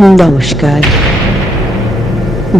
নমস্কার।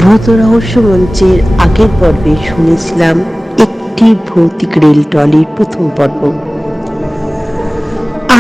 ভূত রহস্য মঞ্চের আগের পর্বে শুনেছিলাম একটি ভৌতিক রেল টলির প্রথম পর্ব।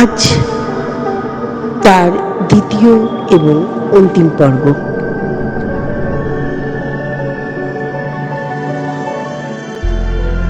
আজ তার দ্বিতীয় এবং অন্তিম পর্ব।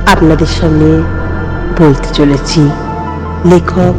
আপনাদের সামনে বলতে চলেছি, লেখক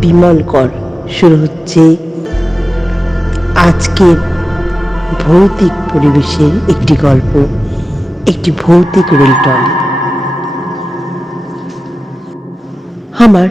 বিমল কর শুরু হচ্ছে আজকের ভৌতিক পরিবেশের একটি গল্প, একটি ভৌতিক রেল রেলটলি। আমার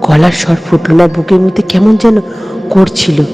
গলার স্বর ফুটলো না, বুকের মধ্যে কেমন যেন করছিল।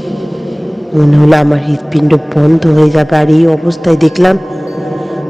মনে হলো আমার হৃৎপিণ্ড বন্ধ হয়ে যাবে আর এই অবস্থায় দেখলাম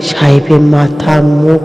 সাহেবের মাথা, মুখ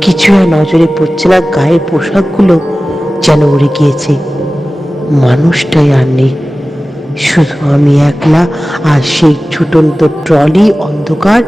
কিছু আর নজরে পড়ছে না, গায়ের পোশাকগুলো যেন উড়ে গিয়েছে। মানুষটাই আর নেই। শুধু আমি একলা আর সেই ছুটন্ত ট্রলি অন্ধকার,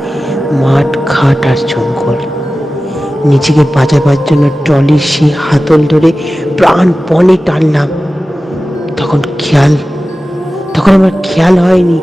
মাঠ, ঘাট আর জঙ্গল। নিজেকে বাঁচাবার জন্য ট্রলির সেই হাতল ধরে প্রাণপণে টানলাম। তখন খেয়াল, তখন আমার খেয়াল হয়নি।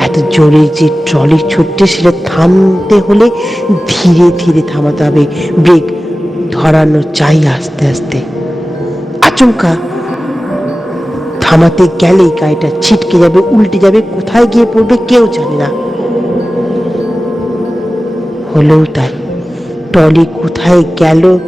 এত জোরে যে ট্রলি ছুটছে সেটা থামতে হলে ধীরে ধীরে থামাতে হবে। ব্রেক ধরানো চাই আস্তে আস্তে। আচমকা থামাতে গেলেই গাড়িটা ছিটকে যাবে, উল্টে যাবে, কোথায় গিয়ে পড়বে কেউ জানে না। হলেও তাই টলি কোথায় গেল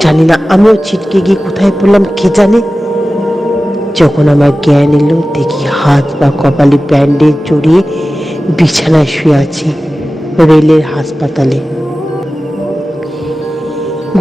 জানি না, আমিও ছিটকে গিয়ে কোথায় পড়লাম কে জানে। যখন আমার জ্ঞান এলো, দেখি হাত বা কপালে ব্যান্ডেজ জড়িয়ে বিছানায় শুয়ে আছি, রেলের হাসপাতালে।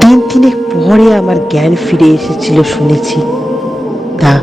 দিন তিনেক পরে আমার জ্ঞান ফিরে এসেছিল, শুনেছি। তা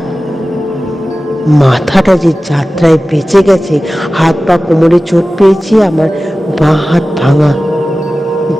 মাথাটা যে যাত্রায় বেঁচে গেছে, হাত পা কোমরে চোট পেয়েছি, আমার বাঁ হাত ভাঙা,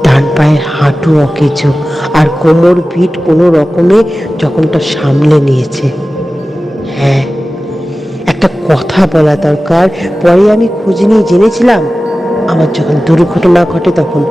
ডান পায়ের হাঁটু অকেজো, আর কোমর পিঠ কোনো রকমে যখনটা সামলে নিয়েছে। হ্যাঁ একটা কথা বলা দরকার, পরে আমি খোঁজ নিয়ে জেনেছিলাম, আমার যখন দুর্ঘটনা ঘটে তখন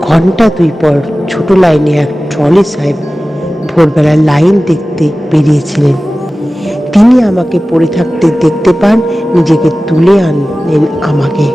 ঘণ্টা দুই পর ছোট লাইনে এক ট্রলি সাহেব ভোরবেলা লাইন দেখতে বেরিয়েছিলেন। তিনি আমাকে পড়ে থাকতে দেখতে পান, নিজেকে তুলে আনলেন আমাকে।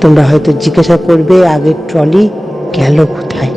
তোমরা হয়তো জিজ্ঞাসা করবে, আগের ট্রলি গেল কোথায়?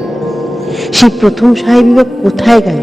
সেই প্রথম সাহেবই বা কোথায় গেল?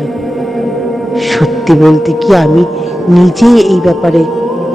সত্যি বলতে কি আমি নিজেই এই ব্যাপারে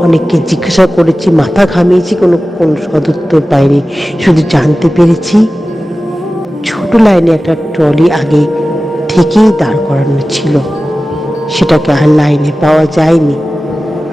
অনেককে জিজ্ঞাসা করেছি, মাথা ঘামিয়েছি, কোনো কোনো সদুত্তর পাইনি, শুধু জানতে পেরেছি ছোট লাইনে একটা ট্রলি আগে থেকেই দাঁড় করানো ছিল। সেটাকে আর লাইনে পাওয়া যায়নি।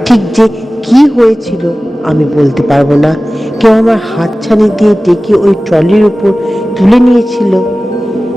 ঠিক যে কি হয়েছিল আমি বলতে পারব না। কেউ আমার হাতছানি দিয়ে ডেকে ওই ট্রলির উপর তুলে নিয়েছিল,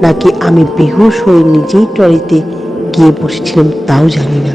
নাকি আমি বেহুশ হয়ে নিজেই ট্রলিতে গিয়ে বসেছিলাম তাও জানি না।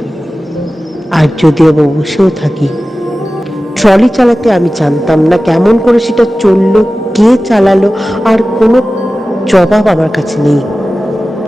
আর যদিও বসেও থাকি, ট্রলি চালাতে আমি জানতাম না কেমন করে সেটা চলল, কে চালালো, আর কোনো জবাব আমার কাছে নেই।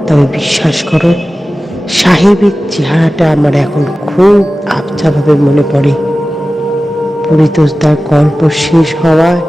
তবে বিশ্বাস করো সাহেবের চেহারাটা আমার এখন খুব আবছাভাবে মনে পড়ে। পরিতোষদার গল্প শেষ হওয়ায়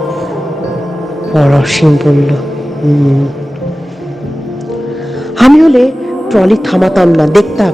পর অসীম বলল আমি হলে ট্রলি থামাতাম না, দেখতাম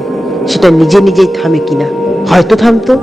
সেটা নিজে নিজেই থামে কিনা। হয়তো থামতো?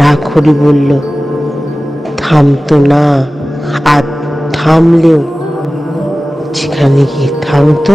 রাগ হরি বলল, থামতো না, আর থামলেও যেখানে গিয়ে থামতো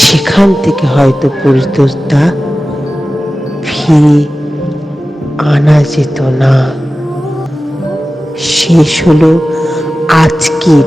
সেখান থেকে হয়তো পরিতোষদা ফিরে আনা যেত না। শেষ হলো আজকের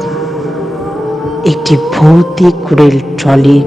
একটি ভৌতিক রেল ট্রলির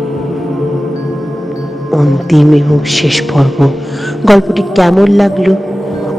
অন্তিম এবং শেষ পর্ব। গল্পটি কেমন লাগল?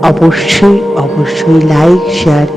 অবশ্যই অবশ্যই লাইক শেয়ার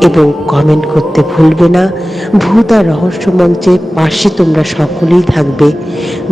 এবং কমেন্ট করতে ভুলবে না। ভূত আর রহস্য মঞ্চের পাশে তোমরা সকলেই থাকবে।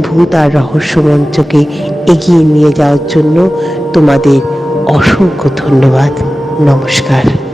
ভূত আর রহস্য মঞ্চকে এগিয়ে নিয়ে যাওয়ার জন্য তোমাদের অসংখ্য ধন্যবাদ। নমস্কার।